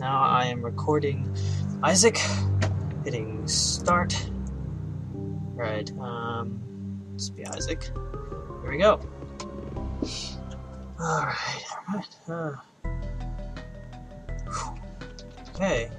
now I am recording Isaac, hitting start. Right, um, let's be Isaac. Here we go. Alright, alright. Uh, okay,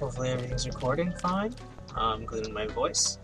hopefully everything's recording fine, um, including my voice.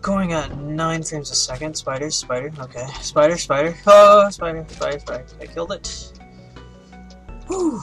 Going at 9 frames a second. Spider, spider, okay. Spider, spider. Oh, spider, spider, spider. I killed it. Whew.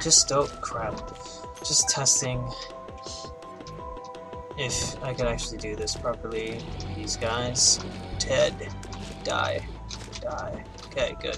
Just, oh crap. Just testing if I could actually do this properly. These guys. Ted. Die. Die. Okay, good.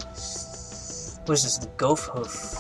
What is this? The goat hoof.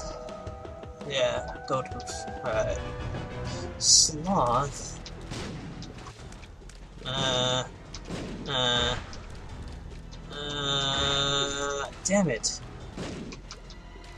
Yeah, goat hoof. Alright. Sloth. Uh. Uh. Uh. Damn it.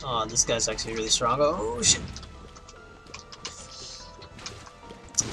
Oh, this guy's actually really strong. Oh, shit.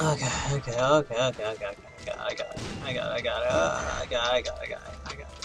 Okay, okay, okay, okay, okay, okay. I got it, I got it, I got it, I got it, I got it, I got it, I got it.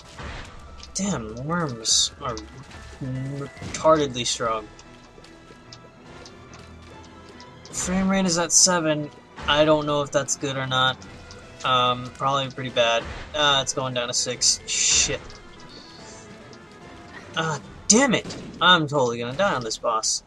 Damn, worms are retardedly strong. Frame rate is at 7. I don't know if that's good or not. Um, probably pretty bad. Uh, it's going down to 6. Shit. Ah, damn it! I'm totally gonna die on this boss.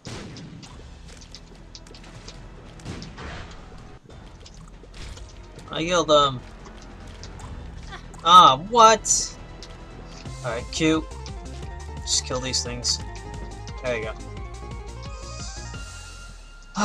I killed them. Ah, what? Alright, Q. Just kill these things. There you go.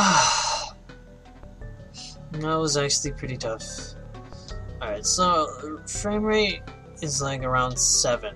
that was actually pretty tough. Alright, so frame rate is like around 7.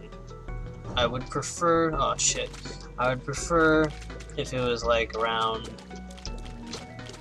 I would prefer. Oh shit. I would prefer if it was like around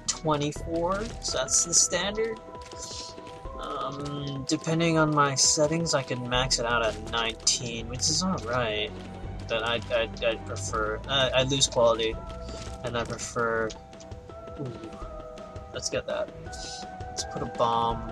24, so that's the standard. Um, depending on my settings, I can max it out at 19, which is alright. But I, I, I'd prefer. Uh, I lose quality, and I prefer. Ooh, let's get that. Let's put a bomb.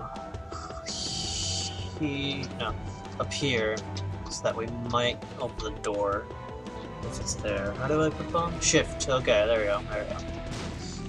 He, no, up here so that we might open the door if it's there. How do I put bomb? Shift. Okay, there we go. There we go.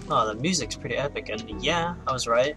Oh, the music's pretty epic, and yeah, I was right.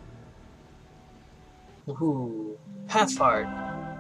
Woohoo! Half heart!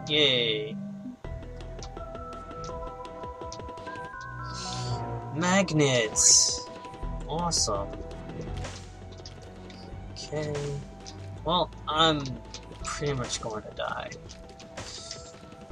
Yay! Magnets! Awesome. Okay. Well, I'm pretty much going to die.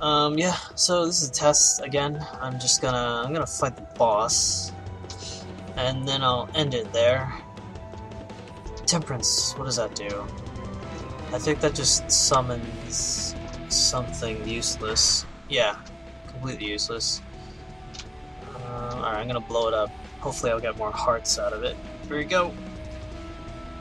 Um, yeah, so this is a test again. I'm just gonna I'm gonna fight the boss. And then I'll end it there. Temperance, what does that do? I think that just summons something useless. Yeah, completely useless. Uh, Alright, I'm gonna blow it up. Hopefully I'll get more hearts out of it. Here we go!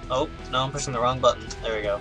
Oh, no, I'm pushing the wrong button. There we go.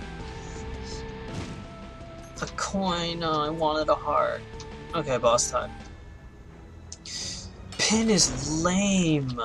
A coin. Oh, I wanted a heart. Okay, boss time. Pin is lame.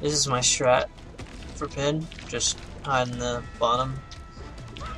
This is my strat for pin. Just hide in the bottom.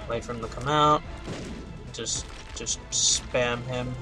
Wait for him to come out. Just, just spam him.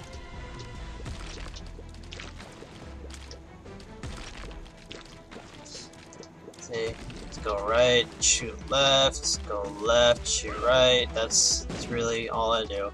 See, go right, shoot left, go left, shoot right. That's, that's really all I do.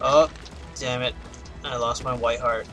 Oh, damn it. I lost my white heart.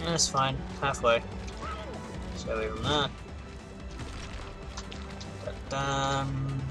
Eh, that's fine. Halfway. Stay away from that. Dun,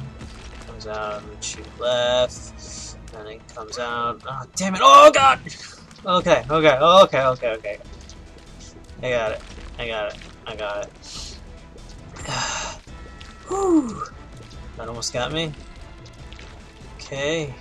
comes out shoot left. And it comes out. Oh, damn it. Oh, God! Okay, okay, okay, okay, okay. I got it. I got it. I got it. That almost got me. Okay.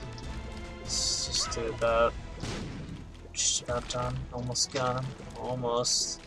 Let's just do about just about done. Almost got him. Almost.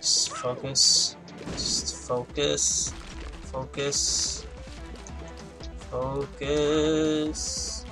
Just focus. Just focus. Focus. Focus.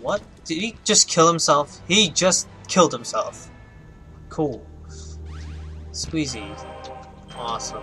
What? Did he just kill himself? He just killed himself. Cool. Squeezy. Awesome.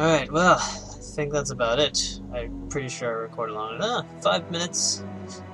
Alright, well, I think that's about it. I'm pretty sure I recorded long enough. Ah, five minutes.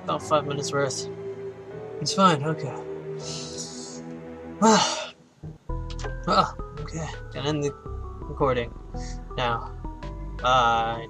About five minutes worth. It's fine, okay. Well, Oh, okay. Gonna end the recording now. Bye.